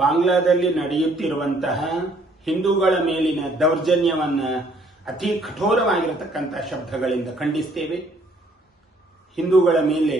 ಬಾಂಗ್ಲಾದಲ್ಲಿ ನಡೆಯುತ್ತಿರುವಂತಹ ಹಿಂದೂಗಳ ಮೇಲಿನ ದೌರ್ಜನ್ಯವನ್ನು ಅತಿ ಕಠೋರವಾಗಿರತಕ್ಕಂತಹ ಶಬ್ದಗಳಿಂದ ಖಂಡಿಸ್ತೇವೆ. ಹಿಂದೂಗಳ ಮೇಲೆ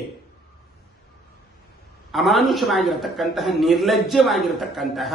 ಅಮಾನುಷವಾಗಿರತಕ್ಕಂತಹ, ನಿರ್ಲಜ್ಜವಾಗಿರತಕ್ಕಂತಹ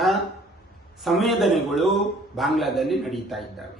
ಸಂವೇದನೆಗಳು ಬಾಂಗ್ಲಾದಲ್ಲಿ ನಡೀತಾ ಇದ್ದಾವೆ.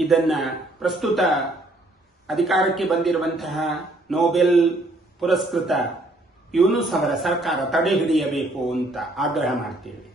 ಇದನ್ನ ಪ್ರಸ್ತುತ ಅಧಿಕಾರಕ್ಕೆ ಬಂದಿರುವಂತಹ ನೋಬೆಲ್ ಪುರಸ್ಕೃತ ಯೂನುಸ್ ಅವರ ಸರ್ಕಾರ ತಡೆ ಹಿಡಿಯಬೇಕು ಅಂತ ಆಗ್ರಹ ಮಾಡ್ತೇವೆ.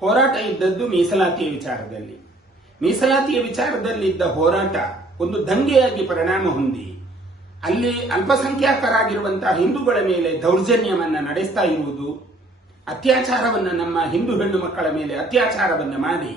ಹೋರಾಟ ಇದ್ದದ್ದು ಮೀಸಲಾತಿಯ ವಿಚಾರದಲ್ಲಿ. ಮೀಸಲಾತಿಯ ವಿಚಾರದಲ್ಲಿ ಇದ್ದ ಹೋರಾಟ ಒಂದು ದಂಗೆಯಾಗಿ ಪರಿಣಾಮ ಹೊಂದಿ, ಅಲ್ಲಿ ಅಲ್ಪಸಂಖ್ಯಾತರಾಗಿರುವಂತಹ ಹಿಂದೂಗಳ ಮೇಲೆ ದೌರ್ಜನ್ಯವನ್ನ ನಡೆಸ್ತಾ ಇರುವುದು, ಅತ್ಯಾಚಾರವನ್ನ ನಮ್ಮ ಹಿಂದೂ ಹೆಣ್ಣು ಮಕ್ಕಳ ಮೇಲೆ ಅತ್ಯಾಚಾರವನ್ನು ಮಾಡಿ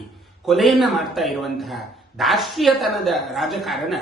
ಕೊಲೆಯನ್ನ ಮಾಡ್ತಾ ಇರುವಂತಹ ದಾಶ್ರೀಯತನದ ರಾಜಕಾರಣ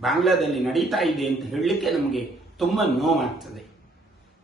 ಬಾಂಗ್ಲಾದಲ್ಲಿ ನಡೀತಾ ಇದೆ ಅಂತ ಹೇಳಲಿಕ್ಕೆ ನಮಗೆ ತುಂಬಾ ನೋವಾಗ್ತದೆ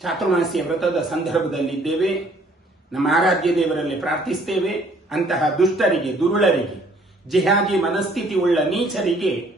ಚಾತುರ್ಮಾಸ್ಯ ವ್ರತದ ಸಂದರ್ಭದಲ್ಲಿದ್ದೇವೆ, ನಮ್ಮ ಆರಾಧ್ಯ ದೇವರಲ್ಲಿ ಪ್ರಾರ್ಥಿಸ್ತೇವೆ, ಅಂತಹ ದುಷ್ಟರಿಗೆ, ದುರುಳರಿಗೆ, ಜಿಹಾದಿ ಮನಸ್ಥಿತಿ ಉಳ್ಳ ನೀಚರಿಗೆ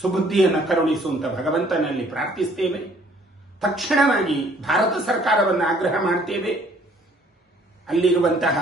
ಸುಬುದ್ಧಿಯನ್ನು ಕರುಣಿಸುವಂತ ಭಗವಂತನಲ್ಲಿ ಪ್ರಾರ್ಥಿಸ್ತೇವೆ. ತಕ್ಷಣವಾಗಿ ಭಾರತ ಸರ್ಕಾರವನ್ನು ಆಗ್ರಹ ಮಾಡ್ತೇವೆ. ಅಲ್ಲಿರುವಂತಹ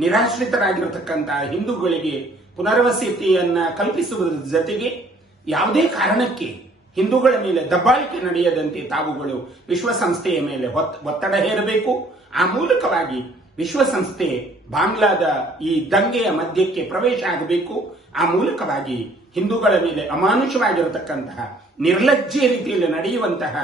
ನಿರಾಶ್ರಿತರಾಗಿರತಕ್ಕಂತಹ ಹಿಂದೂಗಳಿಗೆ ಪುನರ್ವಸತಿಯನ್ನ ಕಲ್ಪಿಸುವುದರ ಜೊತೆಗೆ ಯಾವುದೇ ಕಾರಣಕ್ಕೆ ಹಿಂದೂಗಳ ಮೇಲೆ ದಬ್ಬಾಳಿಕೆ ನಡೆಯದಂತೆ ತಾವುಗಳು ವಿಶ್ವಸಂಸ್ಥೆಯ ಮೇಲೆ ಒತ್- ಒತ್ತಡ ಹೇರಬೇಕು. ಆ ಮೂಲಕವಾಗಿ ವಿಶ್ವಸಂಸ್ಥೆ ಬಾಂಗ್ಲಾದ ಈ ದಂಗೆಯ ಮಧ್ಯಕ್ಕೆ ಪ್ರವೇಶ ಆಗಬೇಕು. ಆ ಮೂಲಕವಾಗಿ ಹಿಂದೂಗಳ ಮೇಲೆ ಅಮಾನುಷವಾಗಿರತಕ್ಕಂತಹ ನಿರ್ಲಜ್ಜೆ ರೀತಿಯಲ್ಲಿ ನಡೆಯುವಂತಹ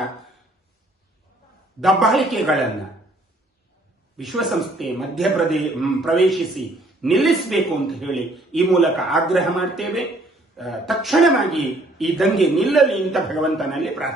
ದಬ್ಬಾಳಿಕೆಗಳನ್ನು ವಿಶ್ವಸಂಸ್ಥೆ ಮಧ್ಯಪ್ರದೇ, ಪ್ರವೇಶಿಸಿ ನಿಲ್ಲಿಸಬೇಕು ಅಂತ ಹೇಳಿ ಈ ಮೂಲಕ ಆಗ್ರಹ ಮಾಡ್ತೇವೆ. ತಕ್ಷಣವಾಗಿ ಈ ದಂಗೆ ನಿಲ್ಲಲಿ ಅಂತ ಭಗವಂತನಲ್ಲಿ ಪ್ರಾರ್ಥನೆ